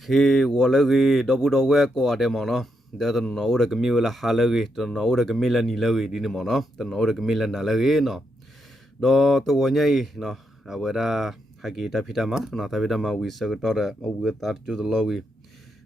เควอลเลกีดอบูดอเวกอเดมอเนาะเดตนอเดกมิวลาฮาเลกีตนอเดกมิลานีเลกีดินมอเนาะตนอเดกมิลานาเลกีเนาะดอตัวใหญ่เนาะအဝဒါဟာဂီတာဖီတာမနော်တာဗီတာမဝီစကတော့အဝတာကျူဒလောဝီ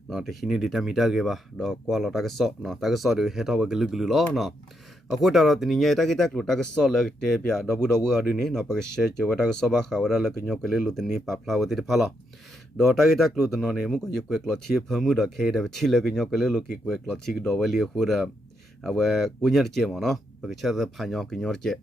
နော်တခင်းဒီတမီတာကေပါတော့ကွာလောတာကဆော့နော်တာကဆော့တွေဟဲတော့ဂလူဂလူလောနော်အခုတော့တင်ညတကိတကလူတာကဆော့လေတေပြဒဘူဒဘူအဒူနေနော်ပကရှဲချဝတာကဆော့ဘာခဝရလကညောကလေးလူတင်ပါဖလာဝတိတဖလာ တော့တာကိတကလူတနော်နေမှုကိုယကွက်ကလချီဖမှုတော့ခဲတယ်ချီလကညောကလေးလူကိကွက်ကလချီတော့ဝလီခုရအဝဲကုညတ်ချေမနော်ပကချဲဖာညောကညောချေ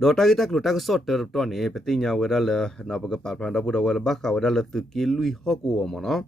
ဒေါ်တာဂီတကလိုတာကဆော့တော်တော်နေပတိညာဝရလနာပကပါပန်ဒဘူဒဝလဘခဝရလသူကီလူဟောကူမနော်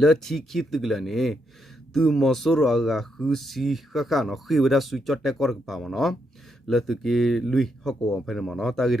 လေချီခိတကလနေသူမဆိုရဂါခူစီခခနော်ခိဝရဆူချတ်တက်ကောကပါမနော်လေသူကီလူဟောကူဖနေမနော်တာဂီ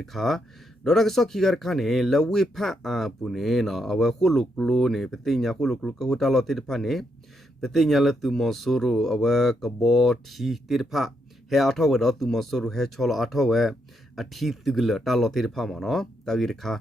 တခါဒေါ်တာကဆော့ခိကရခနေလဝိဖအာပူနေနော်အဝခုလုကလိုနေပတိညာခုလုကလိုကဟူတာလောတိတဖနေပတိညာလသူမဆိုရအဝကဘောထီတိတဖဟဲအထောဝတော့သူမဆိုရဟဲချောလအထောဝဲအထီးသူကလတာလော်တေဖာမနော်တာဂီတခါ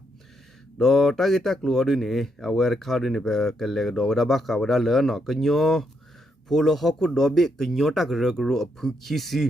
ဒေါ်တာဂီတကလောဒနေအဝဲခါဒနေပဲကလေဒေါ်ဝဒဘခါဝဒလဲနော်ကညောဖိုလဟခုဒေါ်ဘေကညောတကရကရအဖူခီစီ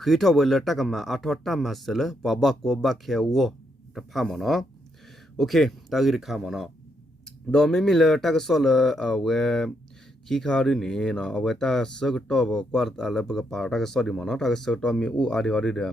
ခေထဝဲလတကမအထောတမဆလပဘကောဘခဲဝ တဖာမနော်โอเคတာဂီတခါမနော်ဒေါ်မီမီလတကဆောလအဝဲခီခါရနေနော်အဝဲတာစကတော့ဘကွာအလဘကပါတကဆောဒီမနော်တကဆောတော့မီဦးအာဒီဟော်ဒီတဲ့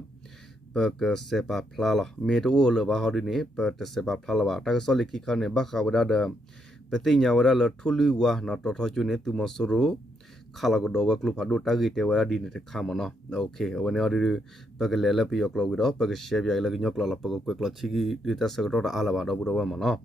ပကစေပါဖလာလာမေတိုလဘာဟောဒီနေပတစေပါဖလာလာဘာတကစောလကိခနေဘခဝဒဒပတိညာဝဒလထူလူဝါနတော်တော်ချူနေသူမဆူရ ခါလာကဒောဝကလူဖာဒိုတာဂီတေဝရဒီနေတခါမနော်โอเคဝနေရဒီပကလေလပယောကလောဝီတော့ပကရှေပြိုင်လကညောကလောပကကွက်ကလချီဂီဒီတဆကတော့အားလာပါတော့ဘူးတော့မနော်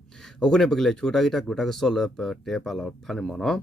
အခုနေပကလေချိုတာဂီတက်လူတာကဆောလပတေပါလာဖာနေမနော်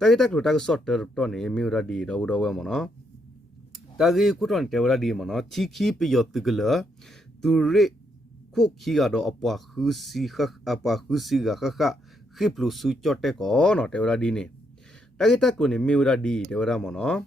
တာဂီတက်လူတာကဆော့တော်တော့နေမြူရဒီတော့ဘူးတော့မနော်တာဂီကုတွန်တေဝရဒီမနော်ချီခီပယောတကလသူရိခုခီကတော့အပွားခူစီခအပွားခူစီကခခခိပလူစုချတ်တဲ့ကောနော်တေဝရဒီနေ တာဂီတက်ကိုနေမြူရဒီတေဝရမနော်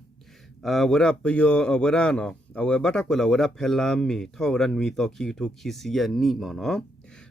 အဝရပယောဝရနော်အဝဘတာကွလာဝရဖဲလာမီထောရနွီတော့ခီထိုခီစီယနီမနော်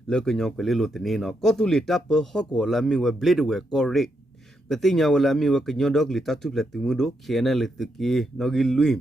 လောကညောကလေးလိုတနေနော်ကောတူလီတပ်ဟောကောလာမီဝဘလစ်ဝဲကောရိပတိညာဝလာမီဝကညောဒေါကလီတတုပလက်တူမှုတို့ခေနလေတကီနော်ဂီလူင်း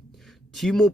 ချီမို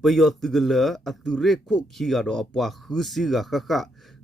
ပွားဟောကောလောဆောနော်လောဆောတော့ကောချတက်ကောဆမနော်ချီမိုပွားကောလောဆောတော့ကောချတက်ကောဆလာမီဝတီခီပယောတကလအသူရခုခီကတော့အပွားခူးစီကခခ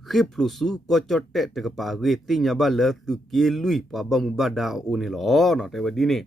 ခိပလူစုကောချတက်တကပါဝေတင်ညာဘလသူကေလူပဘမဘဒါအိုနေလောနော်တဲဝဒီနေ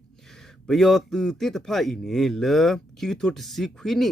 ပယောသူတိတဖာဤနေလခီထိုတစီခွီနီ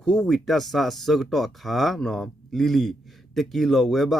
ခိုဝီတဆာစကတော့ခါနော်လီလီတကီလောဝဲဘ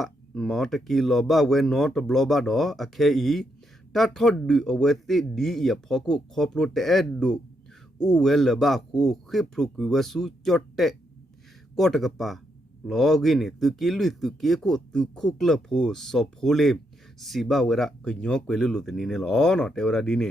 မောတကီလောဘဝဲနောတဘလောဘတော့အခဲဤတထော့ဒူအဝဲတိဒီရဖောကုခေါပလိုတဲဒူ ဥဝဲလဘခုခိဖလုကူဝဆူချတ်တဲ့ကောတကပါလောဂိနေသူကီလူသူကေကိုသူခုကလဖိုစောဖိုလေစီဘဝရကညောကွယ်လူလူတနေနေလောနော်တေဝရဒီနေ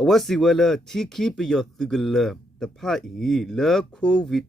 အဝစီဝဲလချီခီပယောသူကလတဖာဤလကိုဗစ်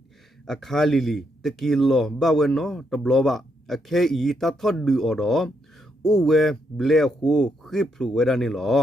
အခါလီလီတကီလောဘဝနောတဘလောဘအခဲဤတထော့ဒူအော်တော့ဥဝဲဘလဲခုခိဖလူဝဲရနေလော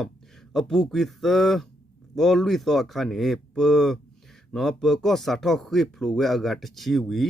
အပူကွီသ ဘောလွိသောအခါနေပနော်ပကောစာထော့ခိဖလူဝဲအဂတ်ချီဝီ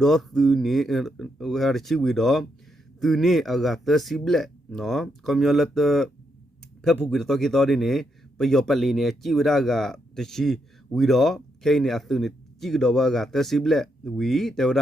ဒေါ်သူနေဝဲရချီဝီတော့သူနေအဂတ်သစီဘလက်နော်ကွန်မြူလတဖက်ဖူကွီတော့ကီတော်ဒီနေပယောပလီနေကြည်ဝရကတချီဝီတော့ခဲနေအသူနေကြည်ကတော့ကသစီဘလက်ဝီတေဝရ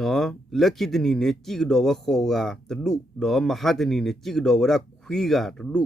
နော်လက်ခိတနီနေကြည်ကတော့ဝခေါ်ကတလူတော့မဟာတနီနေကြည်ကတော့ဝရခွီးကတလူ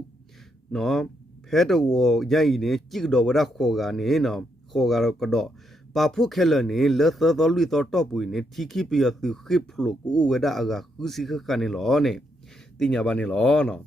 နော် ဖဲတော်ရိုက်နေကြည်ကတော့ဝရခေါ်ကနေနော်ခေါ်ကတော့ကတော့ပါဖုခဲလနေလက်သတော်လူတော်တော့ပူနေထီခိပြသူခိဖလို့ကိုဝဒအကခူစီခကနေလောနေတင်ညာပါနေလောနော်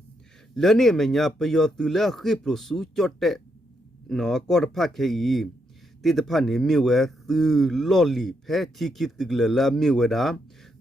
လဲနေမညာပယောသူလက်ခိဖလို့စူးကြော့တဲ့နော်ကောတဖတ်ခဲဤတိတဖတ်နေမြဝဲသူလော်လီဖဲထီခိတကလလာမြဝဲတာ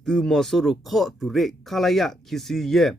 သူမောဆိုရခော့သူရိခလာယခီစီရဲ့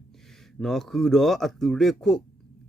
နော်ခူတော့အသူရိခု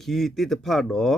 ခီတိတဖတ်တော့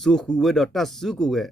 စူခူဝဲတော့တတ်စုကိုဝဲ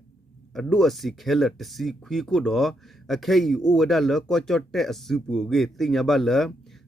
အဒုအစီခဲလတစီခွီကိုတော့အခဲဤအိုဝဒလကောချတ်တဲ့အစုပူကေတင်ညာဘလ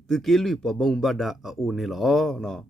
သူကေလူပဘုံဘဒအိုနေလောနော်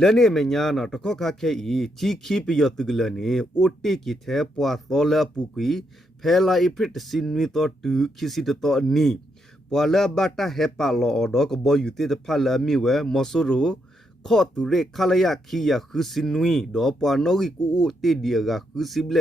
လဲနေမညာနော်တခော့ခခဲဤချီခီပယောသူကလနေအိုတေကီသေးပွာသောလပူကွီဖဲလာအဖရစ်စင်ဝီတော့တူခီစီတော့အနီပွာလာဘတာဟေပါလောတော့ကဘောယူတဲ့ဖလာမီဝဲမော်ဆိုရူ ข้อตุเรคาลยาคียาคือสินุยดอปานอกิกูโอเตเดียกาคือสิบเล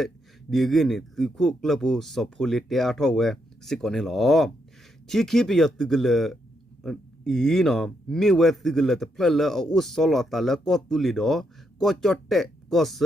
เดียเกเนคือโคกลาโปสอบโพเลเตอาทอเวสิกอเนลอชีคีเปียตุกเลอีนอมีเวตุกเลตเพลเลออุสซอลตาละก็ตุลิดอก็จอดเตก็เซ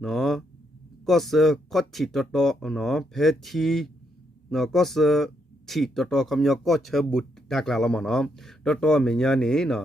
เนาะก็เซก็ฉีตตอเนาะเพทีเนาะก็เซฉีตตอคำยอก็เชบุตรดักลาละมอเนาะตอตอเมญานี่เนาะ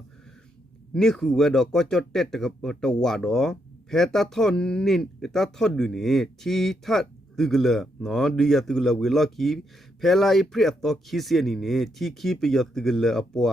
นี่คือเวดอก็จดเต็ดกับตัววาดอแพ้ตาทอดนี่ตาทอดดูนี่ที่ถ้าตึกเลยเนาะดูยาตึกเลยเวลาคีแพ้ลายเปรียตอคีเสียนี่นี่ที่คีไปยาตึกเลยอปัว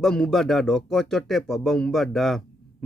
บังมุบาดาดอก็จดเต็ดปะบังมุบาดา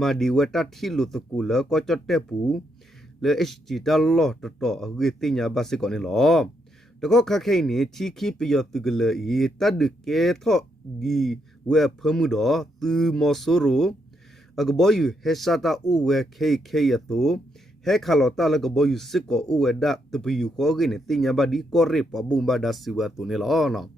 มาดีเวตาที่หลุดตะกูเลยก็จดเต็ดปูเลยเอชจีตาลอตต่อเอเกติญาบาสิก่อนนี่หรอ တကောခခိနေတီခီပယတဂလဤတဒကေသောဒီဝဲဖမှုတော့သူမောဆိုရိုအကဘောယူဟေဆာတာဥဝဲခေခေယတူဟဲခါလောတာလကဘောယူစစ်ကိုဥဝဒတပယူခေါ်ကိနေတင်ညာဘဒီကောရိပဘုံဘဒါစီဝတုနေလောနော်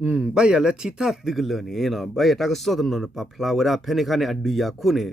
อืมဘယလက်ချီသတ်ဒီကလနေနော်ဘယတကစောတနော်ပဖလာဝရဖဲနေခါနေအဒီယာခုနေ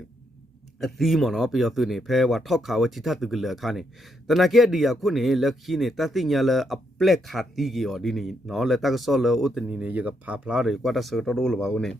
အသီးမနော်ပြောသူနေဖဲဝါထောက်ခါဝချီသတ်ဒီကလခါနေတနာကေအဒီယာခုနေလက်ခီနေတတိညာလအပလက်ခါတီကီယောဒီနေနော်လက်တကစောလောဥတနီနေရကဖာဖလာတွေကွာတဆောတော်တော်လပါဦးနေ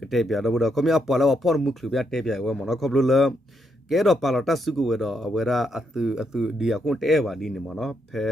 ကတဲ့ပြတော့တော့ခမရပေါ်လာပေါ်မှုခလူပြတဲ့ပြဝဲမနော်ခဘလို့လကဲတော့ပါလာတဆုကဝဲတော့အဝဲရာအသူအသူဒီယာကွန်တဲပါဒီနေမနော်ဖဲ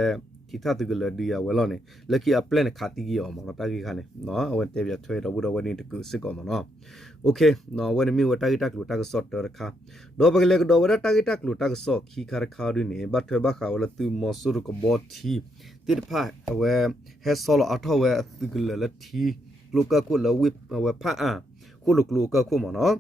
kita tegala dia welone lucky a plan kha ti gi om no ta gi khane no awen te bya thwe do bu do wedding ku sik om no okay no when mi wa ta gi tak lu ta ga sot tor kha do ba le do wa ta gi tak lu ta ga so khi khar kha ru ne ba thwe ba kha wala tu mo su ru ko bo thi ti pha awe he solo a tho we tegala la thi ကလကကိုလဝိပဝဖာကိုလကလကကိုမနော်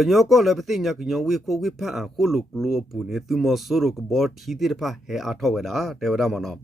ကညောကောလည်းပတိညာကညောဝေခိုဝိဖတ်အာခုလုကလိုပူနေသူမဆိုးရကဘောထီတိတဖဟဲအထောဝဲတာတေဝဒမနော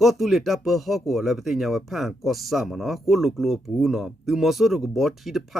ကောတူလက်တပဟောကောလည်းပတိညာဝဖတ်ကောဆာမနောခုလုကလိုပူနောသူမဆိုးရကဘောထီတဖ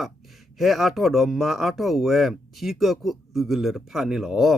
ဟဲအထောတော့မာအထောဝဲထီကခုသူကလက်တဖနေလော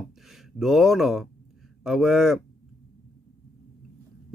ဒေါ်နောအဝဲ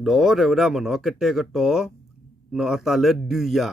ဒေါ်တေဝဒမနောကတဲ့ကတော့နော်အတလက်ဒူယာ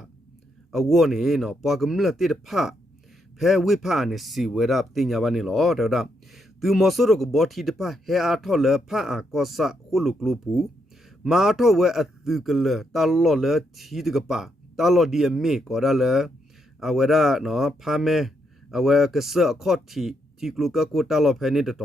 အဝေါ်နေနော်ပွားကမလတိတဖ ဖဲဝိဖာနေစီဝဲရပညာပါနေလောတော်တာသူမဆရကဘောတီတဖဟဲအားထော်လဖာအာကောဆခုလုကလုပူမာထောဝဲအသူကလတလောလချီတကပါတလောဒီအမေကောရလအဝဲရနော်ဖာမဲအဝဲကဆအခော့တီတီကလုကကိုတလောဖဲနေတော့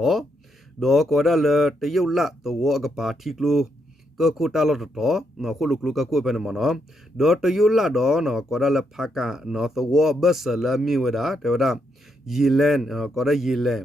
ဒေါ်ကောရလတယုတ်လတောကပါတီကလု ကခုတလောတော့နော်ခုလုကလုကခုပဲနမနော်ဒေါ်တယုလာတော့နော်ကောရလဖကနော်သောဘဆလမီဝဒတေဝဒယီလန်ကောရယီလန်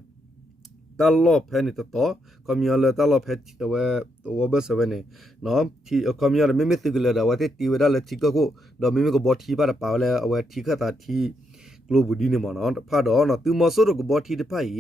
တလောဖဲနေတော့ကမ္ယောလတလောဖဲတဝဲသောဘဆဝနေနော်တီကမ္ယောမမေတကလဒဝတ်တီဝဒလချီကကိုဒေါ်မမေကဘောတီပါပါလဲအဝဲတီခတာတီကလိုဘူးဒီနေမနော်ဖတ်တော့နော်သူမဆိုးရကဘောတီတဖိုင်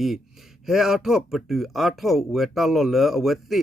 ဟဲအာထော့ပတူအာထော့ဝဲတလောလအဝဲသိ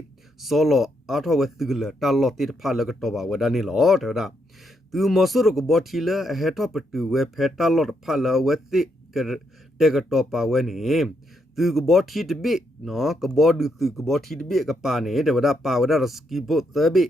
စောလော အာထောဝဲသူကလတာလောတိတဖာလကတော့ပါဝဒနီလောတဲ့ဒါသူမဆူရကဘောတီလအဟက်တော့ပတူဝဲဖဲတာလောတဖာလဝဲတိကတဲ့ကတော့ပါဝဲနေသူကဘောတီတပိနော်ကဘောဒူသူကဘောတီတပိကပါနေတဲ့ဝဒပါဝဒစကီဘတ်သပိ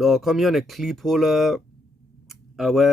ဒေါ်ကွန်မြူနတီကလီပိုလာအဝဲ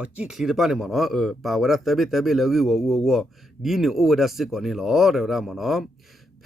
အကြည့်ခလီတပါနေမနော်အပါဝဒသပိသပိလောကြီးဝဝဝဒီနေဩဝဒစစ်ကောနေလောတဲ့ဒါမနော်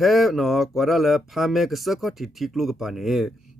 ဖဲနော်ကွာရလဖာမဲကစခတိတီကလုကပါနေ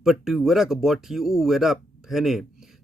ပတူဝရကဘောတီဥဝရဖဲနေ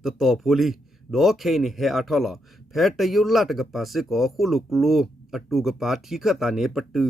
တတော်ဖိုလီဒေါခဲနေဟဲအထော်လဖဲတယုလတကပါစစ်ကိုခုလုကလုအတူကပါတီခတာနေပတူ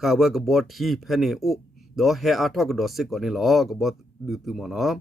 ခါဝကဘောတီဖဲနေဥဒေါဟဲအထော်ကဒေါစစ်ကိုနေလောကဘောဒူတူမနော်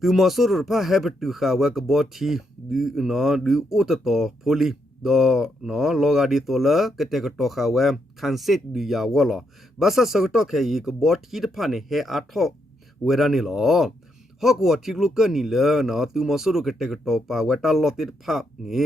သူမဆူရဖာဟဲပတူခါဝကဘောတီဒီနော်ဒီဥတတော်ဖိုလီ do no loga di tola kete ko to kha we khan sit di ya wo lo basa so to khe yi ko bot hi de pha ne he a tho we ra ni lo ho ko thi lu ka ni le no tu mo so ro kete ko to pa we ta lo ti pha ni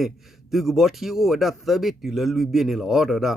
tu ko bot hi o da sabi ti le lu bi ni lo do da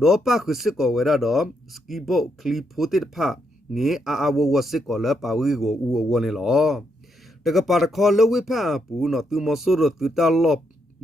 do pa khu sit ko we ra do ski bo kli pho ti pha ni a a wo wo sit ko le pa wi ko u wo ni lo တကပါတခေါ်လဝိဖာပူနော်သူမဆိုရသူတလော့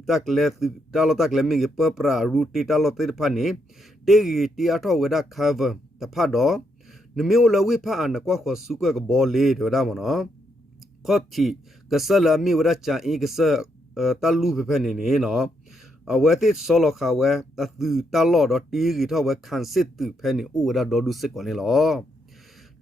တက်လေတာလတက်လေမင်းပပရာရူတီတာလတေဖာနေတေဂီတီအထောဝဒခါဗတဖတ်တော့နမေဝလဝိဖာအနကွာခေါ်စုကွက်ကဘောလေးဒေဒါမနော်ခော့တီကဆလာမီဝရချာအင်းကဆတလူဖဖနေနေနော်အဝဲတိဆောလခါဝဲတသူတလော်တော့တီရီထောဝဲခန်စစ်သူဖဲနေဥဝရဒေါ်ဒုစစ်ကောနေလော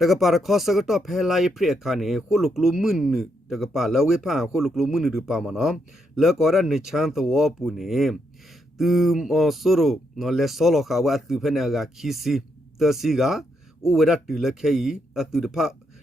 တကပါရခောစကတော့ဖဲလိုက်ဖရခါနေခုလုကလူမွန်းတကပါလဝိဖာခုလုကလူမွန်းဒီပါမနော်လောကောရနေချန်သောပူနေသူမောဆိုရိုနော်လေဆောလခါဝဲသူဖဲနေကခီစီတစီကဥဝရတူလခဲဤအတူတဖ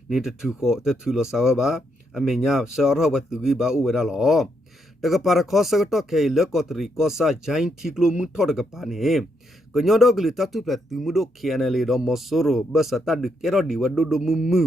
နေတထူခောတထူလောဆာဝပါအမေညာဆောရဝတူကြီးပါဥဝရလော တကပါရခောစကတော့ခဲလကောတရီကောစာဂျိုင်းတီကလိုမှုထော်တကပါနေကညောဒဂလီတတူပလတူမှုဒိုခဲနလေတော့မဆိုရိုဘဆတဒကေရဒီဝဒဒမှုမှု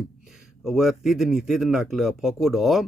ဝတိဒနီတေဒနာကလဖောကိုတော့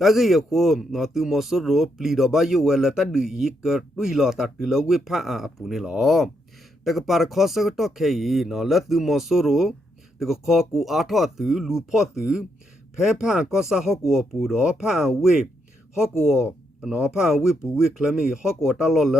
တကရခိုနော်သူမဆိုရိုပလီတော့ဘယဝဲလတဒီကတွီလောတတူလဝိဖာအပူနေလောတကပါရခောစကတော့ခဲနော်လက်သူမဆိုရိုတကခောကူအားထော့သူလူဖော့သူဖဲဖန်ကောစာဟော့ကိုပူတော့ဖန်ဝေဟော့ကို နော်ဖန်ဝေပူဝေကလမီဟော့ကိုတလောလ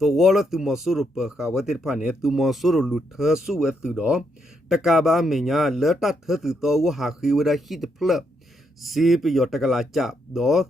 ตัววอลตุมอสุรุปะขาวติพาneตุมอสุรุลุเธอสุเวตุดอตะกาบาเมญาเลตัดเธอตุตอวหาคีวดาฮิตเพลစီပယောတကလာချတော့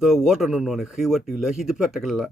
ตัววอตนนนคีวตุเลฮิตเพลตကလာ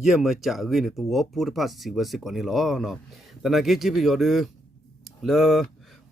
เยมจารีneตัวพูดภาษีวสิกอนี่ลอเนาะตะนาเกจิปยอดเล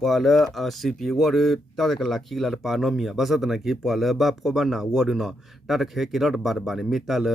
ပွာလအစီပီဝရတာတကလာခီလာပါနိုမီဘာသတနကေပွာလဘဖောဘနာဝရနော်တာတခဲကေတော့ဘာဘာနေမီတာလ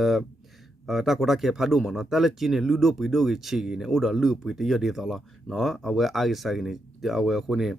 အာတာကိုတာကေဖာဒိုမနော်တာလက်ချင်းနေလူဒိုပီဒိုကြီးချီနေဥတော်လူပီတရဒီတော်လားနော်အဝဲအိုင်ဆိုင်နေအဝဲခုနေ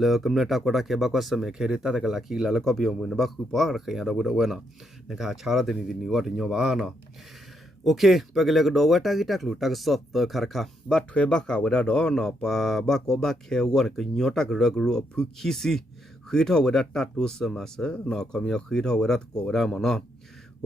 လေကမ္နတာကိုတာကေဘကွာစမေခဲရတာတကလာခီလာလကောပီယုံမနဘခုပွာရခေရတော့ဘဒဝဲနော်ငါချာရတဲ့နေဒီနီဝတ်ညောပါနော် โอเคปกเลกดอวตากิตักlu tak sot te kharkha ba thwe ba kha wada do no pa ba ko ba khe won ke nyo tak ro gru aphu khisi khi tho wada ta tu sama sa no khomyo khi tho wada ko wada mo no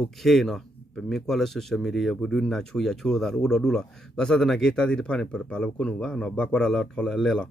okay no ပမေကွာလဆိုရှယ်မီဒီယာဘူးဒုနာချိုရချိုတာလို့တော့ဒူလာဘာသာတနာကေတာဒီတဖာနေပပါလောက်ကုနူပါနော်ဘကွာလာထော်လဲလဲလာ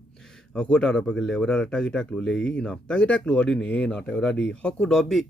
အခုတာတော့ပကလေဝရတာဂီတက်လိုလေနော်တာဂီတက်လိုအဒီနေနော်တေဝရဒီဟခုဒိုဘီ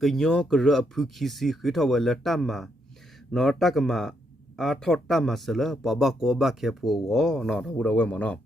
ကညောကရအဖူခီစီခိထဝလတမ နော်တကမအာထော့တမဆလပဘကောဘခေဖိုဝနော်တော့ဘူးတော့ဝဲမနော်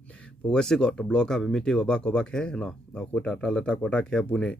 ဘဝစစ်ကတဘလော့ကဗမီတေဝဘကောဘခေနော်အခုတာတလတကောတာခေပူနေ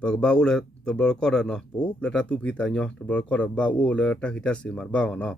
ပကဘာဦးလေတဘလကောရနော်ပူလတတူဖီတညောတဘလကောရဘာဦးလေတခိတစီမာဘာနော်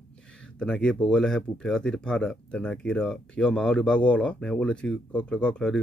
တနကေပဝဲလေဟပူဖျာတိတဖာဒတနကေရဖီယောမာဒဘာကောလောနေဦးလေချီကောကလကောကလဒ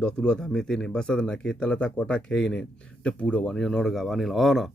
ဒေါ်တူလတာမေတင်နေဘသဒနကေတလတကောတာခေနေတပူတော့ဝနေနော်ကဘာနေလောနော်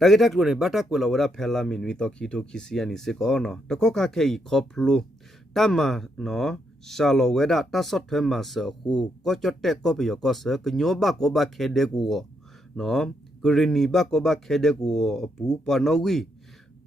တကတက်လို့နေဘတ်တက်ကွယ်လောဝရဖဲလာမီနွီတော့ခီတိုခီစီယနီစေကောနော်တကောခခဲဤခေါပလူတမနော်ရှာလောဝဲဒတဆော့ထွဲမှာဆခုကောချတ်တက်ကောပယောကောဆကညောဘကောဘခဲတဲ့ကူနော်ဂရနီဘကောဘခဲတဲ့ကူအပူပနောဝီ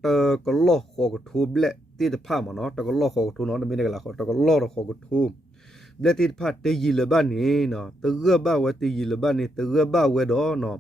တကလောခေါကထူဘလက်တိတဖမနော်တကလောခေါကထူနော်တမင်းကလာခေါတကလောခေါကထူဘလက်တိတဖတေကြီးလဘနေနော်တရဘဝတေကြီးလဘနေတရဘဝဲတော့နော်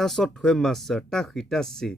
တာဆော့ထွဲမဆာတာခိတစီ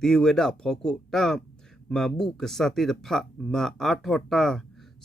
တီဝေဒဖောကုတာမဘုကစတိတဖမအာထောတာ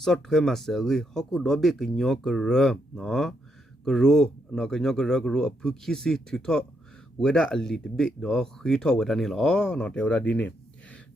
ဆော့ထွဲမဆာရီဟကုဒိုဘေကညောကရနော်ကရိုနော်ကညောကရကရိုအဖုခိစီသူထဝေဒအလီတဘေတော့ခိထောဝေဒနေလောနော်တေဝဒဒီနေ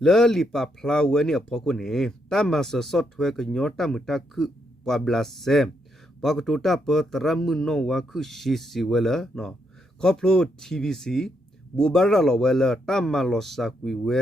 လေလီပါဖလာဝဲနေဖောကုနေတာမဆာဆော့ထွဲကညောတာမတခုပဝဘလာဆေဘကတူတာပတရမှုနောဝခုရှိစီဝဲလာနော် ခေါပလို TVC ဘူဘာရလောဝဲလတမလောစာကွီဝဲ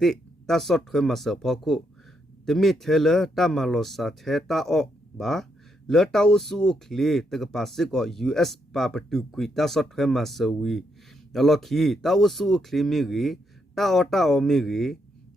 တိတဆော့ထွဲမှာဆဖို့ကိုတမိထဲလတမလောစာထဲတာအော့ဘာလတောက်ဆူခလေတကပါစစ်ကို US ပါပတူကွီတာဆော့ထွဲမှာဆဝီလော်ခီတောက်ဆူခလေမီရီတာအော်တာအော်မီရီ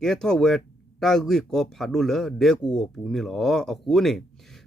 ကဲထောဝဲတာဂီကိုဖာဒိုလဒေကူပူနီလောအခုနေ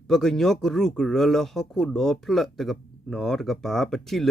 ပကညောကရုကရလဟခုဒေါဖလတကနော်တကပါပတိလ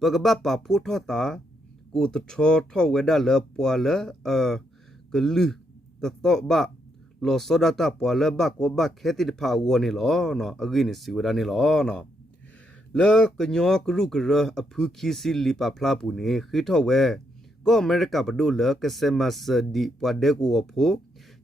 ပကဘပါဖူထောတာကိုတထောထောဝဲဒါလပွာလအကလူတတော့ဘလောစောဒတာပွာလဘကိုဘခဲတိတဖာဝနေလောနော်အဂိနေစီဝဒနေလောနော်လေကညောကရုကရအဖူခီစီလီပါဖလာပူနေခိထောဝဲကောအမေရိကဘဒိုလကစမစဒီပွာဒေကိုဖို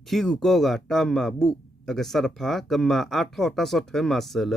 ထီကူကောကတမบุအကစရဖာကမအာထောတဆော့ထွဲမဆလ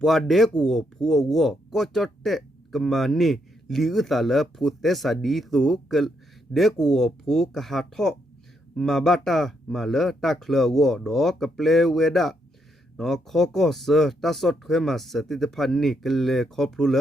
ပွာဒေကိုဖိုဝကောချတ်တဲ့ กมานี่ลีอุตาละพูเตสาดีตูเกเดกัวพูกหาทอมาบาตามาเลตาเคลวอดอกเปลเวดะเนาะขอก็เสตาสดเวมาสติตพันนี่กเลขอพลูเล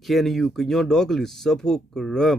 เคียนอยู่กยอนดอกลิสพูกเริ่ม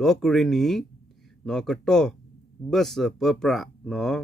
ดอกรนีเนาะกตอบสเปปราเนาะ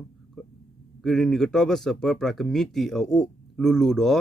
กรนีกตอบสเปปรากมิติเอาอุลูลูดอ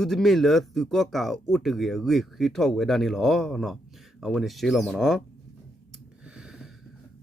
သူတမေလသူကောကာအိုတရေရေခိထောဝဲဒနီလောနော်အဝင်ရှေးလောမနော်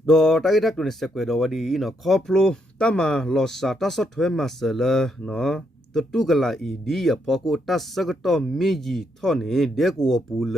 ဒေါ်တိုက်တက်တွင်စကွေတော်ဝဒီနော်ခေါဖလိုတမလောစာတဆော့ထွဲမှာဆလနော်တတုကလာဤဒီယဖောကိုတဆကတော့မေကြီးထောနေဒေကိုပူလ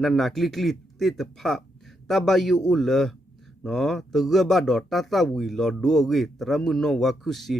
နနာကလီကလီတိတဖတဘယူဥလနော်တဂဘဒတတဝီလောဒိုဂေတရမုနောဝခုစီ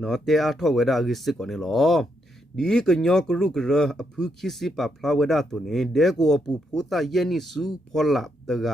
နော်တေအထောဝဲဒါဂိစစ်ကောနေလော ဒီကညောကရုကရအဖူးခီစီပါဖလာဝဲဒါတုန်ဒေကိုပူဖိုတာယဲနိစုဖောလာတက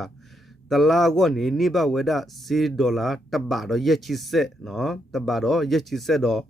တလာကောနေနိဘဝဲဒါစီဒေါ်လာတဘတော့ယက်ချီဆက်နော်တဘတော့ယက်ချီဆက်တော့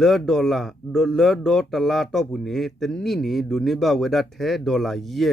လေဒေါ်လာဒေါ်လေဒေါ်တလာတော့ဘူးနေတနိနေဒုနိဘဝဲဒါထဲဒေါ်လာယေ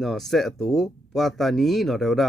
နော်ဆက်အတူပွာတာနီနော်ဒေါ်ဒါ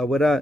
အဝဲဒါ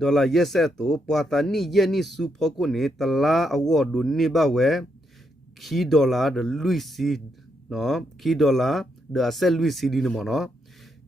ဒေါ်လာရက်ဆက်တူပွာတာနီယဲနိစုဖောကုနေတလာအဝဒုနိဘဝဲ ခီဒေါ်လာဒလူစီနော်ခီဒေါ်လာဒဆက်လူစီဒီနမနော်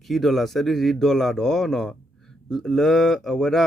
ခီဒေါ်လာဆက်လူစီဒေါ်လာတော့နော်လေအဝဲဒါ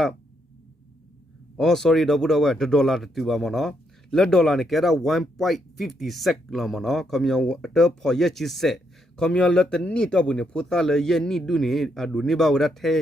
အော် sorry တော့ဘူးတော့ဝဲဒေါ်လာတူပါမနော်လက်ဒေါ်လာနဲ့ကဲတော့1.50 sec လောမနော်ကွန်မြူတော့ဖော်ရက်ချစ်ဆက်ကွန်မြူလက်တနီတော့ဘူးနေဖူတာလေရဲ့နီဒူနေအဒူနေပါဝရထဲ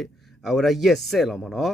အဝရရက်ဆက်လောမနော်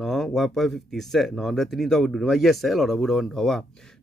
နော်1.50 set နော်လက်တနီတော့ဒူနေပါရက်ဆက်လောတော့ဘူးတော့တော့ဝါ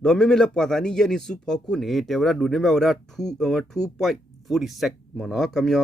တော့မိမိလက်ပွားတာနီရဲ့နီစုဖော်ခုနေတေဝရဒူနေပါဝရ2 2.40 sec မနော်ကွန်မြူ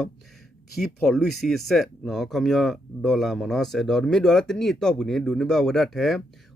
key policy set နော်ကွန်မြူဒေါ်လာမနော်ဆက်တော့မိဒေါ်လာတနီတော့ဘူးနေဒူနေပါဝရထဲ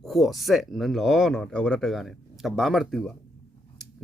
ခေါ်ဆက်နန်လောနော်အဝရတကနေတဘာမတူပါ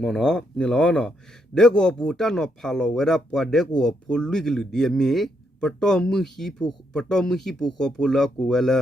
မောနော်နီလောနော်ဒေကိုပူတနော်ဖာလောဝရပွားဒေကိုဖူလူကလူဒီမီပတော်မှုဟီဖူပတော်မှုဟီဖူခေါ်ပူလာကူဝဲလာ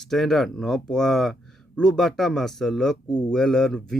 standard နော်ပွားလူဘတာမဆလကူဝဲလာ v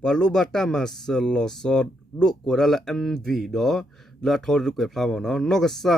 ပွားလူဘတာမဆလောစောဒုကိုရလာ mv တော့လာထော်ရုကွေဖလာမောနော်နော့ကဆာ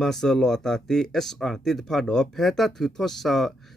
မဆလောတာတီ SR တိတဖတော့ဖဲတာသူထောဆာ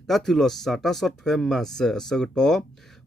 တာသူလောစာတာဆော့ထွဲမဆဆကတော့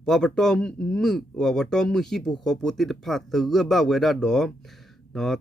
ပပတော်မှုဝဝတော်မှုဟိပခပတိတဖတ်သူဘဝဲဒါတော့နော်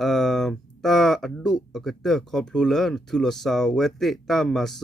အာတာအဒုအကတခေါပလူလန်သူလောစာဝဲတိတာမဆ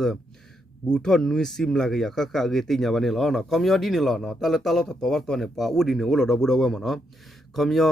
ဘူထွန်နွီစိမလာကရခခရေတိညာဘနေလောနော်ကွန်မြူဒီနေလောနော်တလတလတတော်တော်နေပါဥဒီနေဝလောတော့ဘူးတော့ဝဲမနော်ကွန်မြူ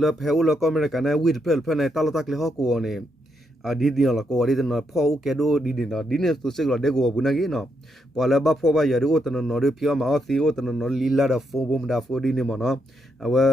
လဖဲဦးလောကွန်မြူကနေဝိဒဖဲဖဲနေတလတကလေဟောကိုနေအဒီဒီနော်ကိုရီတနော်ဖောကဲဒိုဒီဒီနော်ဒီနေသူစစ်လောဒေကိုဘူးနကြီးနော်ပေါ်လာဘဖောဘရရိုတနော်နော်ရဖီမာအသီအိုတနော်နော်လီလာဒဖိုဘုံဒါဖိုဒီနေမနော်အဝဲ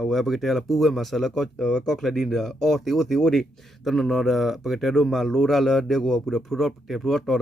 အဝဲပကတဲလာပူဝဲမဆလကောကောကလဒီနအော်သီအိုသီအိုဒီတနော်နော်ပကတဲဒိုမာလိုရာလာဒေကိုပူဒဖရတ်တေဖရတ်တော်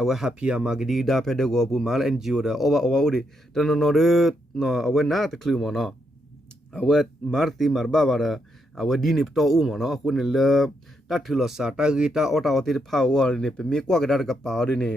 အဝဲဟာဖီယာမာဂဒီဒါဖဲဒေကိုပူမာလအန်ဂျီအိုဒါအော်ဘာအော်ဘာအိုဒီတနော်နော်နော်အဝဲနာတကလူမနော်အဝဲမာတီမာဘာဘာအဝဲဒီနေပတော်ဦးမနော်အခုနေလေတတ်ထူလစာတာဂီတာအော်တာအော်တီဖာဝါနေပမေကွာကဒါကပါရနေ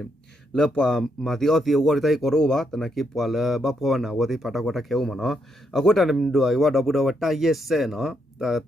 လေပွာမာတီအော်တီဝါတိုင်ကိုရောဘာတနကိပွာလဘဖောနာဝတိဖတာကိုတာခဲဦးမနော်အခုတန်ဒိုအိုဝါဒဘူဒဝတာရက်ဆဲနော်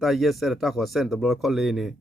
တာရက်ဆဲတာခေါ်ဆန်တဘလခေါ်လေးနေအ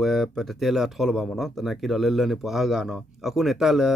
ဝဲပတတဲလာထောလပါမနော်တနကိတော့လဲလဲနေပွာအာကနော်အခုနေတာလဲ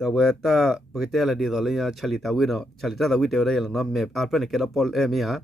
တဝဲတာပကတဲလာဒီတော့လေချလီတာဝိနော်ချလီတာဝိတဲရရနော်မေအပရနေကေတော့ပေါ်အဲမီဟာ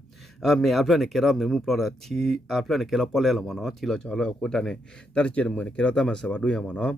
အမေအပရနေကေတော့မေမှုပလော်တာချီအပရနေကေတော့ပေါ်လဲလမနော်ချီလောကျော်လောအခုတနေတတ်ချေမွေကေတော့တမဆဘာတို့ရမနော်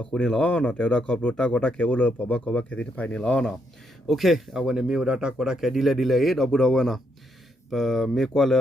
အခုနေလောနော်တဲတော့ခေါပလိုတာကောတာကေဝလောပဘကောဘကေတိဖိုင်နေလောနော်โอเคအဝနေမေဝဒတာကောတာကေဒီလေဒီလေတော့ဘူးတော့ဝနော်ပမေကွာလ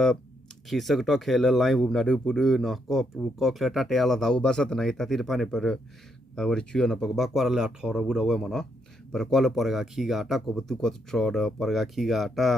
ခီစကတော့ခဲလလိုင်းဝူနာဒူပူဒူနော်ကောပူကောကလတာတဲလာဒါဝဘဆတ်နိုင်တတိတဖာနေပရဝရချူနပကဘကွာလာထော်ရဘူးတော့ဝဲမနော်ပရကွာလပေါ်ကခီကတာကိုဘတူကိုထရော်ဒပရကခီကတာ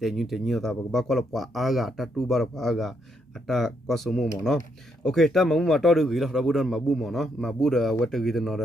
တေညွတေညွတာပကဘကွာလပွာအာဂတာတူဘာပွာအာဂအတာကွာဆုမမနော်โอเคတမမတော်ရူကြီးလောဘူးတော့မဘူးမနော်မဘူးတော့ဝတ်တကြီးတဲ့နော်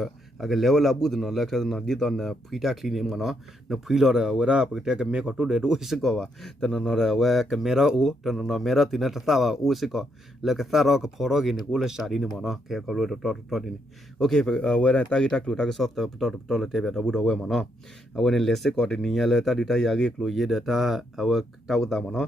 အကလေဝလာဘူးတဲ့နော်လက်ခနော်ဒီတော့ဖီတာကလီနေမနော်နဖီလော်ဝရပကတဲ့ကမေကတုတဲ့ဒိုစကောပါတနော်နော်ဝဲကမေရာအိုတနော်နော်မေရာတင်တသပါအိုစကောလက်ကသရောကဖော်ရောကင်းကိုလရှာဒီနေမနော်ခဲကလို့တော့တော့တော့ဒီနေโอเคဝဲတာတာဂီတက်တူတာကဆော့တော့တော့တော့လက်တဲ့ပြတော့ဘူးတော့ဝဲမနော်အဝဲနေလက်စကောတင်နီရလက်တာဒီတာယာကြီးကလို့ရေဒတာအဝဲတောက်တာမနော်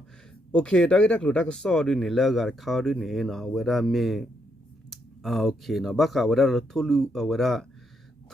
โอเคတာဂီတက်ကလို့တက်ဆော့ဒီနေလက်ကာခါဒီနေနော်ဝဲတာမင်းအာโอเคနော်ဘခဝဲတာထူလူဝဲတာ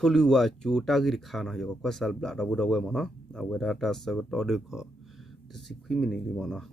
ထူလူဝါကျူတာဂီခါနော်ယောကွက်ဆယ်ဘလာတော့ဘူးတော့ဝဲမနော်ဝဲတာတာဆတော်ဒုခောတ တစီခွိမနေလီမောနော်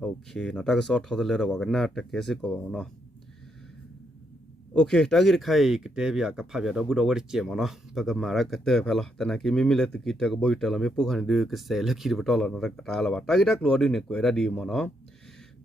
โอเคနော်တာကစောထော်တယ်တော့ကနာတကယ်စစ်ကောနော်โอเคတာဂိခိုင်ကတဲ့ဗျာကဖဗျာတော့ဘူးတော့ဝတ်ချေမနော်ပကမာရကတဲ့ဖဲလားတနကီမီမီလက်တကီတကဘိုတလမေပုခန်ဒီကဆဲလက်ခီဘတော်လာနော်တာလာပါတာဂိတကလောဒီနေကွယ်ရဒီမနော်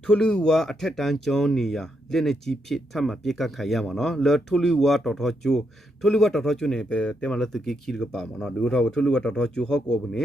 ထူလူဝါအထက်တန်းကျောင်းနေရလက်နေကြီးဖြစ်ထပ်မပြေကခိုင်ရမှာနော်လောထူလူဝါတော်တော်ကျိုးထူလူဝါတော်တော်ကျိုးနေပဲတဲမလက်တကီခီကပါမနော်ဒူတော်ထူလူဝါတော်တော်ကျိုးဟော့ကောဘူးနေ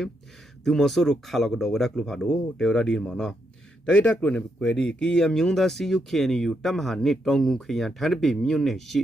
သူမဆိုးတို့ခါလောက်တော့ဝဒကလူဖာတို့တေရဒီမနော်တိုင်တက်ကွနေကွယ်ဒီကီယမြုံသားစီယုခေနီယူတမဟာနစ်တောင်ငုခရန်ထိုင်းပိမြုံနေရှိ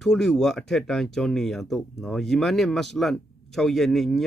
ထိုလူဝအထက်တန်းကျောင်းနေရတော့နော်ယီမနစ်မစလန်6ရက်နေ့ည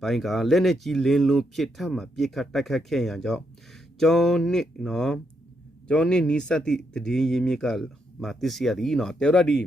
ဘိုင်းကလက်နဲ့ကြီးလင်းလုံးဖြစ်ထမှပြစ်ခတ်တိုက်ခတ်ခဲ့ရန်ကြောင့် ကျောင်းနစ်နော်ကျောင်းနစ်နီးစတိတည်င်းရင်းမြစ်ကမာတစ္စရဒီနော်တေရဒီ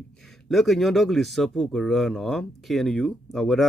လက်ကညောတော့ကလစဖုကရနော် KNU ဝရ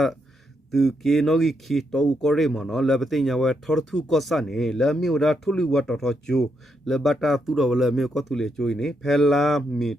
သူကေနောဂီခီတောကိုရဲမနော်လဘတိညာဝထော်ထုကောဆာနေလမြေရာထုလူဝတော်တော်ကျိုလဘတာသူတော်လမြေကောသူလေကျိုနေဖဲလာမီ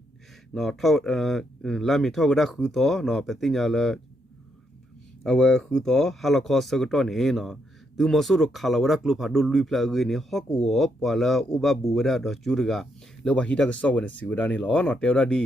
နော်ထောက်လာမီထောက်ဝဒခူတော်နော်ပတိညာလအဝခူတော်ဟာလကောဆကတော့နေနော် သူမဆိုးတော့ခလာဝရကလူဖာဒိုလူဖလာဂေနေဟော့ကောပွာလာဥဘဘူဝဒတော့ကျူရကလောဘဟီတာကဆောဝနေစီဝဒနေလောနော်တေရဒီ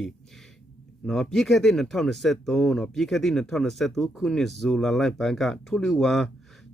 နော်ပြည့်ခဲ့တဲ့2023နော်ပြည့်ခဲ့တဲ့2023ခုနှစ်ဇူလိုင်လိုက်ပန်းကထူလူဝါ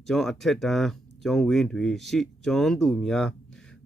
ကျောင်းအထက်တန်းကျောင်းဝင်းတွေရှိကျောင်းသူများ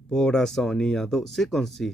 ဘော်ဒါဆောင်အနေရသို့စစ်ကွန်စီ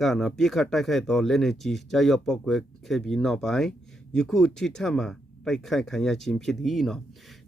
ကနော်ပြည့်ခတ်တိုက်ခိုက်သောလက်နေကြီးကြာရော့ပောက်ကွဲခဲ့ပြီးနောက်ပိုင်းယခုထိထမှ တိုက်ခိုက်ခံရခြင်းဖြစ်သည်နော်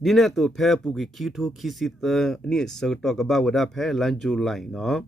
ဒီနေ့တော့ဖဲပူကီခီထိုခီစီတအနည်းစောတော့ကဘာဝဒဖဲလန်ဂျူလိုင်းနော်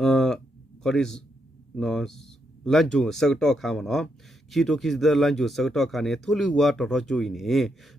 အာခေါ်ဒီနော်လန်ဂျူစောတော့ခါမနော်ခီတိုခီစီတလန်ဂျူစောတော့ခါနေထူလူဝါတော်တော်ကျူနေ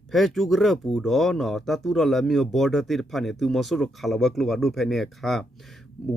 ဖဲကျူကရပူတော့နော်တတူတော့လမျိုးဘော်ဒါတိဖာနေသူမဆိုတော့ခါလဘကလူဝါဒုဖဲနေခါ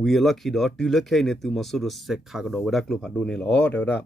ဝီလခီတော့တူလခဲနေသူမဆိုတော့စက်ခါကတော့ဝဒကလူဖာဒုနေလောတဲ့ဒါ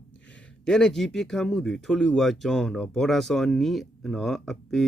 တဲနေကြီးပြခမှုတွေထိုလူဝါကျောင်းတော့ဘော်ဒါစောနီနော်အပေ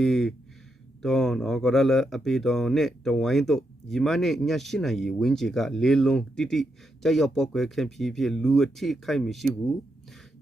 တော့နော်ကောရလအပေတော်နဲ့တဝိုင်းတို့ရီမနဲ့ညရှိနိုင်ရီဝင်းကြီးကလေးလုံးတိတိကြောက်ရောက်ပေါက်ကွဲခင်ဖြည်းဖြည်းလူအထိခိုက်မရှိဘူး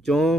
ကျောင်း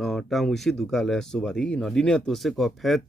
နော်တောင်ဝရှိသူကလည်းဆိုပါသည်နော်ဒီနေ့သူစစ်ကောဖက်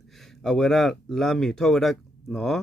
အဝရလာမီထောဝရနော်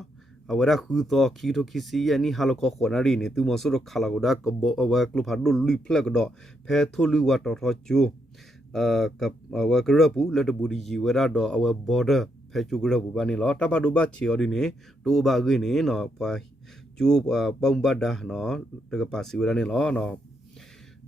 အဝရခူတော့ခီတိုခီစီယနီဟာလကောခေါနာရီနေသူမဆိုတော့ခလာကိုဒါကဘောအဝကလဖာဒူလီဖလက်တော့ဖဲထိုလူဝတ်တော်တော်ကျိုးအာကဝကရပူလက်တဘူဒီဂျီဝရတော့အဝဘော်ဒါဖဲချူကရပူပါနေလောတပတ်ဒူဘချီယောဒီနေတိုဘာဂိနေနော်ပါကျိုးပုံဘတ်ဒါနော်တကပါစီဝရနေလောနော်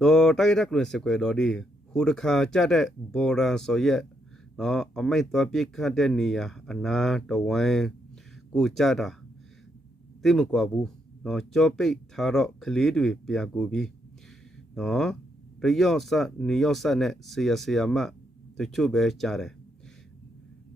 တော့တိုက်ရကလွန်စကွဲတော့ဒီဟိုတခါကြတဲ့ဘော်ဒါဆိုရက်နော်အမိတ်သွားပြစ်ခတ်တဲ့နေရာအနာတဝိုင်းကိုကြတာ သိမကွာဘူးနော်ကြောပိတ်ထားတော့ကလေးတွေပြကူပြီးနော်တရော့ဆနေရော့ဆနဲ့ဆေရဆေရမတချို့ပဲကြားတယ်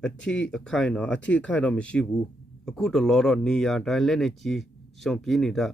အထီးအခိုင်တော့အထီးအခိုင်တော့မရှိဘူးအခုတလောတော့နေရာတိုင်းလက်နဲ့ကြီးရှုံပြေးနေတာ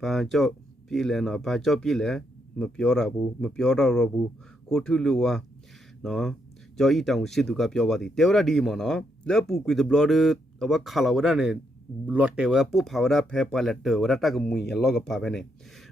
ဘာကြော့ပြေးလဲတော့ဘာကြော့ပြေးလဲမပြောတာဘူးမပြောတော့တော့ဘူးကိုထုလူဝါနော်ကြော်ဤတောင်ရှိသူကပြောပါသည်တေဝရဒီမော်နော်လဲပူကွေဒဘလော်ဒအဝခလာဝဒနဲ့ လော်တေဝပူဖာဝဒဖဲပါလက်တေဝဒတကမူရလောကပါပဲနဲ့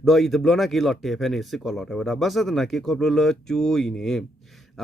ဒေါ်ဤဒဘလောနာကီလော်တေဖဲနဲ့စစ်ကောလော်တေဝဒဘသတနာကီကောဘလောချူဤနေ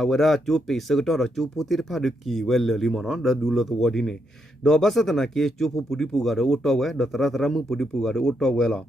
အဝဒချူပေစကတော့ချူပူတိဖာဒကီဝဲလလီမနော်ဒဒူလောတဝဒီနေဒေါ်ဘသတနာကီချူပူပူဒီပူကတော့ဥတော်ဝဲဒေါ်တရတရမှုပူဒီပူကတော့ဥတော်ဝဲလော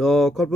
ဒေါ်ကော်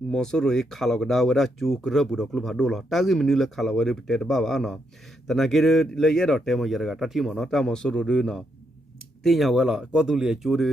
ပိုလာတာဥတာတာကစော့တကီဘာခုတော့ဝဲတိတပါနေဟာဥကဒူဘချာတာလမီကိုတူလာနော်ခိပလေဘာစာတာခုဒေါ်မောဆိုရိုခါလောကဒါဝဒချူကရဘူးတော့ကလဘာဒိုလာတာဂီမနီလခါလောဝဒပတေတဘာဘာနော်တနာကေလေရတော့တဲမရကတတိမောနော်တာမောဆိုရိုဒနော်တင်ညာဝဲလာကောတူလီကျိုးတွေ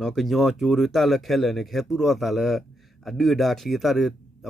နော်ကညောကျိုးတွေတာလက်ခဲလဲနေခဲသူတော့တာလဲအဒူဒါခလီတာတွေ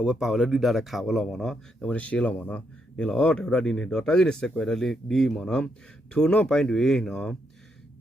ဝဲပါဝဲဒူဒါတခါဝဲလောမောနော်ဒါဝဲရှေးလောမောနော်ဒီလောဒေါ်ဒါဒီနေဒေါ်တာဂီစကွယ်ဒီမောနော်ထိုနောက်ပိုင်းတွေနော်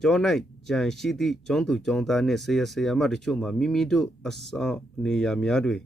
ကျောင်း၌ကြံရှိသည့်ကျောင်းသူကျောင်းသားနှင့်ဆေးရဆေးရမတချို့မှာမိမိတို့အဆောင်နေရာများတွင်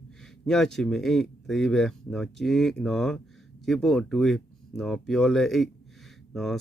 ညချီမအိတ်သေးပဲနော်ကြီးနော်ကြီးဖို့တွေးနော်ပြောလဲအိတ်နော်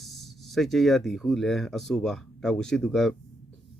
စိတ်ကြရသည်ဟုလဲအဆိုပါတာဝရှိသူက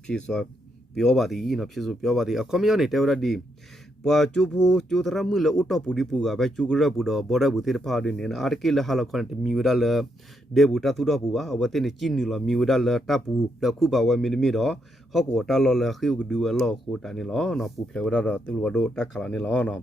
ဖြည့်စွာပြောပါသည်နော်ဖြည့်စွာပြောပါသည်အခွန်မြောင်းနေတဲဝရဒီ ပွာကျူဖူကျူတရမှုလအတော့ပူဒီပူကပဲကျူကရပူတော့ဘော်ဒဘူတိတဖာဒင်းနေအာတကိလဟာလခွန်တမီဝဒလဒေဘူတသူတော့ပူပါအဝတိနေချိနီလမီဝဒလတပူလခုပါဝမီနမီတော့ဟော့ကောတလောလခိဝဒူလောခိုတာနေလောနော်ပူဖလေဝဒတော့သူလဝဒတက်ခလာနေလောနော်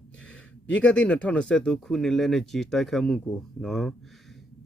ပြီးခဲ့တဲ့2023ခုနှစ်လဲနဲ့ကြီးတိုက်ခတ်မှုကိုနော်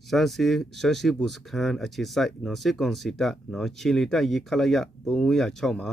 စန်စီစန်စီဘူစခန်အခြေဆိုင်နော်စစ်ကွန်စီတာနော်ချီလီတာရေခလရ306မှာ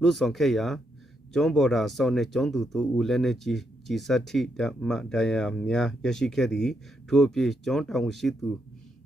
လူဆောင်ခဲ့ရာ ကျောင်းဘော်ဒါစောင်းနဲ့ကျောင်းသူတို့ဦးလက်နဲ့ကြီးကြည်စတ်ထိဓမ္မဒယများရရှိခဲ့သည်ထို့အပြင်ကျောင်းတောင်ရှိသူ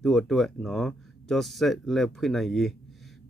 တို့အတွက်နော်ကျော်ဆက်လက်ဖွင့်နိုင်ရေး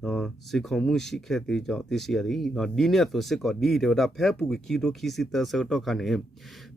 နော်စီခုံမှုရှိခဲ့တဲ့ကြောင့်သိရှိရသည်နော်ဒီနေ့သူစစ်ကောဒီဒေဝတာဖဲပူကီတိုခီစီတဆောတော့ခနဲ့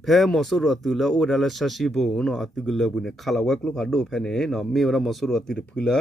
ဖဲမဆိုရတူလောအိုဒါလဆရှိဘိုနော်အတူကလဘူးနဲ့ခလာဝက်ကလဖာဒိုဖဲနဲ့နော်မေဝရမဆိုရတူဖူလာ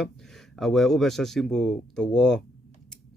အဝဲအိုဘဆရှိဘိုတော့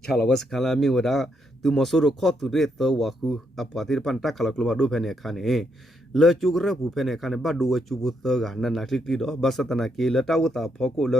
ချလာဝစခလာမေဝဒါ သူမဆိုရခေါ်တူရဲတော့ဝခုအပတိပန်တက်ခလာကလဖာဒိုဖဲနဲ့ခနဲ့လေကျူကရပူဖဲနဲ့ခနဲ့ဘတ်ဒိုဝချူဘသကနနာကလစ်လီတော့ဘဆတနာကေလတာဝတာဖောကိုလ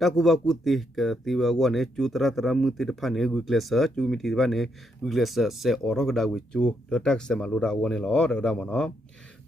တကူဘကုတိကတိဝဝနဲ့ကျူတရတရမှုတိတဖာနဲ့ဂူကလဆာကျူမီတီဘာနဲ့ဂူကလဆာဆေအော်ရကဒါဝချူဒတက်ဆမလိုတာဝနဲ့လောတော့မနော်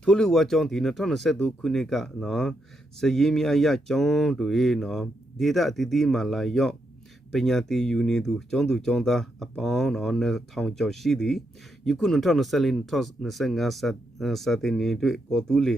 ထိုလူဝါကြောင့်ဒီ2022ခုနှစ်ကနော်စရေးမြအရကျောင်းတွေနော်ဒေတာအတီးတီးမှာလာရော့ ပညာတီယူနေသူကျောင်းသူကျောင်းသားအပေါင်းနော်ထောင်ကျော်ရှိသည်ယခု2024-2025စစတင်နေတွေ့ကိုတူးလီ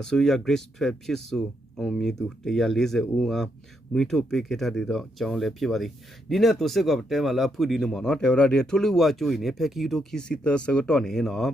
အစိုးရ Grace 12ဖြစ်ဆိုအောင်မြင်သူ140ဦးအားမွေးထုတ်ပေးခဲ့တဲ့တော့အကြောင်းလည်းဖြစ်ပါသည်ဒီနေ့သူစစ်ကတဲမှာလာဖုဒီနမောနော်တေဝရဒီထူလူဝါကျိုးနေဖက်ကီတိုခီစီတဆကတော့နေနော်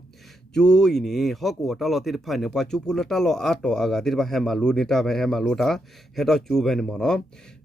ကျိုးဤနေဟော့ကိုတလောတိတဖိုင်နေပွားကျူပူလတလောအတော်အာဂတိတဖဟဲမှာလိုနေတာပဲဟဲမှာလိုတာဟဲတော့ကျိုးပဲနေမောနော်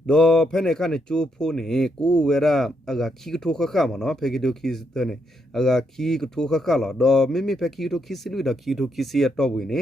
ဒေါ်ဖဲနေခနဲ့ကျိုးဖိုးနေကိုဝဲရအဂါခီကထိုခခမနော်ဖဲကီတိုခီစတနေအဂါခီကထိုခခလောဒေါ်မိမိဖဲကီတိုခီစီလူဒခီတိုခီစီရတော့ဝင်နေ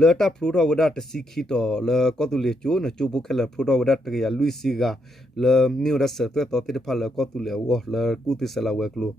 လော်တာဖလူတော်ဝဒတစီခီတော်လောကောတူလေကျိုးနကျိုးပုခက်လဖလူတော်ဝဒတကရလူစီကလောနီရဆတ်တော့တိတဖလောကောတူလေဝလောကူတိဆလာဝဲကလို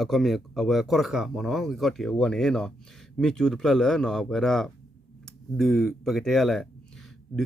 အကမေအဝဲခေါရခမနော်ဝီကောတီဝနေနော်မိချူဒဖလနော်ဝဲရဒူပကတဲ့လဲ du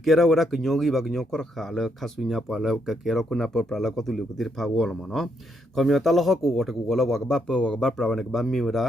kera wara knyogi ba knyo kor kha le khasunya pa le ka kera kuna pa pra la ko tu le putir pha wo lo mo no ko myo ta lo ho ko wo ta ko lo wa ka ba pa wa ka ba pra wa ne ka ba mi wa da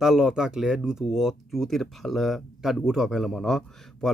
ta lo ta kle du tu wo chu ti pha le ta du tho phe lo mo no pa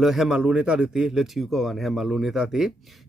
le he ma lu ne ta du ti le thiu ko ga ne he ma lu ne ta ti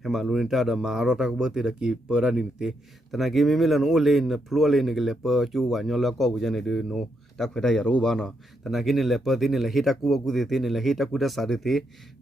he ma lu ne ta da ma ro ta ko ba ti da ki pa ra ni ti ta na ki mi mi le no le ne flu le ne ke le pa chu wa nyo la ko bu je ne du no တခွေတရရောဘာနော်တနကိနေလေပတိနေလေဟိတကူကူတေတေနေလေဟိတကူတစာတေတေ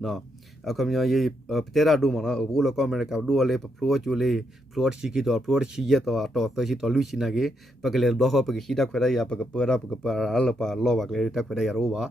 နော်အခမယောယေပတေရာဒူမနော်ဘူလကမရကဒူလေပဖလိုချူလေဖလိုချီကီတော်ဖလိုချီရတော့တော့တရှိတော်လူရှိနာကေပကလေဘောခပကဟိတခွေတရပကပရာပကပရာလပါလောဘကလေတခွေတရရောဘာ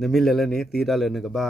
နမီလေလေနေတေတာလေနေကဘာ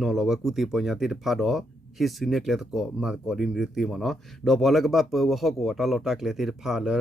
နော်လောဝကူတီပညာတေတဖတ်တော့ his senior klet ko ma ko din riti mo no do bola ka ba pe wo ho ko ta lo ta kle ti pha le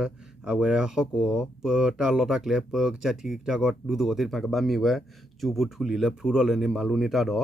a we ho ko pe ta lo ta kle pe cha thi ta ko du do ti pha ka ba mi we chu bu thu li le phru ro le ni ma lu ni ta do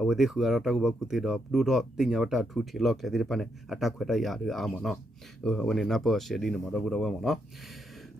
a we ti khu ra ta ko ba ku ti do du do ti nya ta thu thi lo kle ti pha ne a ta khwe ta ya de a mo no o we ni na po she di no mo do bu do we mo no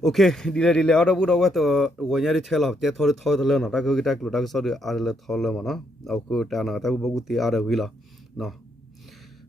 โอเคဒီလေဒီလေအော်တော့ဘူးတော့ဝတ်တော့ဝညာရီထဲလောက်တဲထော်ထော်တယ်လို့နော်တကူကတကူတကူဆောက်တယ်အားလည်းထော်လို့မနော်အခုတာနော်တကူဘကူတီအားရဝီလားနော်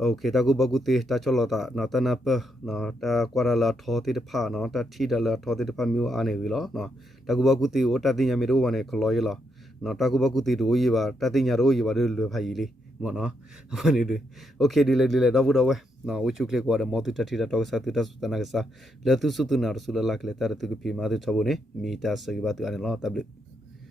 โอเคตากูบกุติตาชลตานะตนะเปนะตากวาลาทอติตพานะตาทีดลาทอติตพามิวอาနေပြီလောနော်တကူဘကုတိကိုတတိညာမီတို့ဝနဲ့ခလော်ရလောနော်တကူဘကုတိတို့ရေးပါတတိညာတို့ရေးပါတို့လွယ်ဖာကြီးလေးမော်နော်ဟိုနေတွေโอเคဒီလေဒီလေတော့ဘူးတော့ဝဲနော်ဝချူကလစ်ကွာတော့မောတူတတိတတော့စာတူတစတနာကစားလေသူစုတူနာရဆူလလာကလေတာတူကပီမာတူချဘုန်မီတာစကိဘတူအနေလောတဘလ